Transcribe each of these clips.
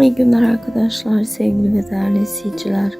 İyi günler arkadaşlar, sevgili ve değerli izleyiciler.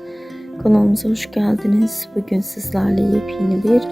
Kanalımıza hoş geldiniz. Bugün sizlerle yepyeni bir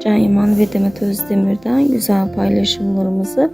Can Yaman ve Demet Özdemir'den güzel paylaşımlarımızı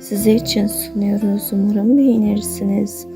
size için sunuyoruz. Umarım beğenirsiniz.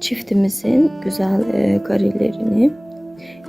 Çiftimizin güzel e, karelerini,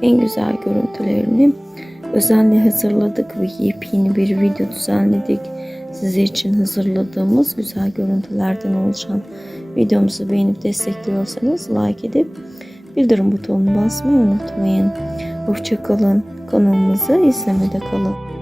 en güzel görüntülerini özenle hazırladık ve yepyeni bir video düzenledik. Sizler için hazırladığımız güzel görüntülerden oluşan videomuzu beğenip destekliyorsanız like edip bildirim butonuna basmayı unutmayın. Hoşçakalın. Kanalımızı izlemede kalın.